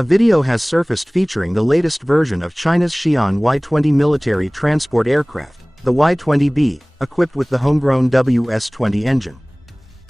A video has surfaced featuring the latest version of China's Xi'an Y-20 military transport aircraft, the Y-20B, equipped with the homegrown WS-20 engine.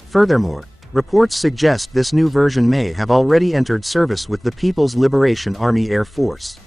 Furthermore, reports suggest this new version may have already entered service with the People's Liberation Army Air Force.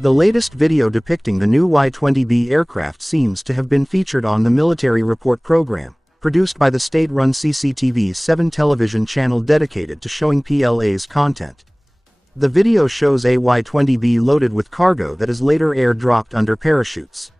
The latest video depicting the new Y-20B aircraft seems to have been featured on the Military Report program, produced by the state-run CCTV 7 television channel dedicated to showing PLA's content. The video shows a Y-20B loaded with cargo that is later air-dropped under parachutes.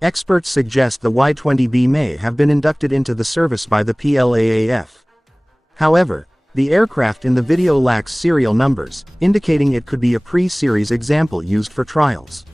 Experts suggest the Y-20B may have been inducted into the service by the PLAAF. However, the aircraft in the video lacks serial numbers, indicating it could be a pre-series example used for trials.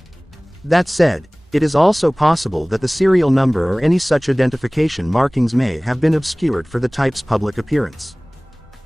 That said, it is also possible that the serial number or any such identification markings may have been obscured for the type's public appearance.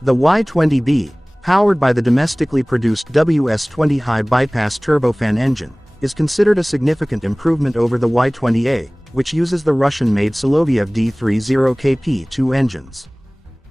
The Y-20B, powered by the domestically produced WS-20 high bypass turbofan engine, is considered a significant improvement over the Y-20A, which uses the Russian-made Soloviev D30KP2 engines.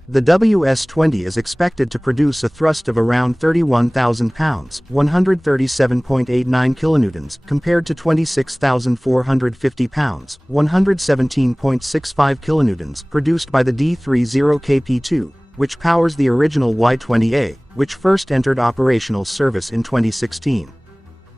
The WS-20 is expected to produce a thrust of around 31,000 pounds, 137.89 kilonewtons, compared to 26,450 pounds, 117.65 kilonewtons, produced by the D30KP2, which powers the original Y-20A, which first entered operational service in 2016.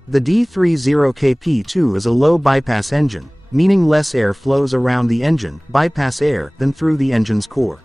The D30KP2 is a low bypass engine, meaning less air flows around the engine, bypass air, than through the engine's core.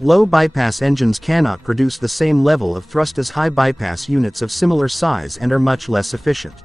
Low bypass engines cannot produce the same level of thrust as high bypass units of similar size and are much less efficient.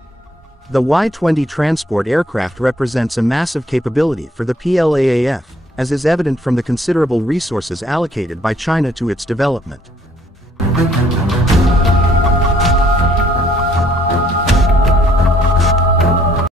The Y-20 transport aircraft represents a massive capability for the PLAAF, as is evident from the considerable resources allocated by China to its development.